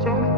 Jack.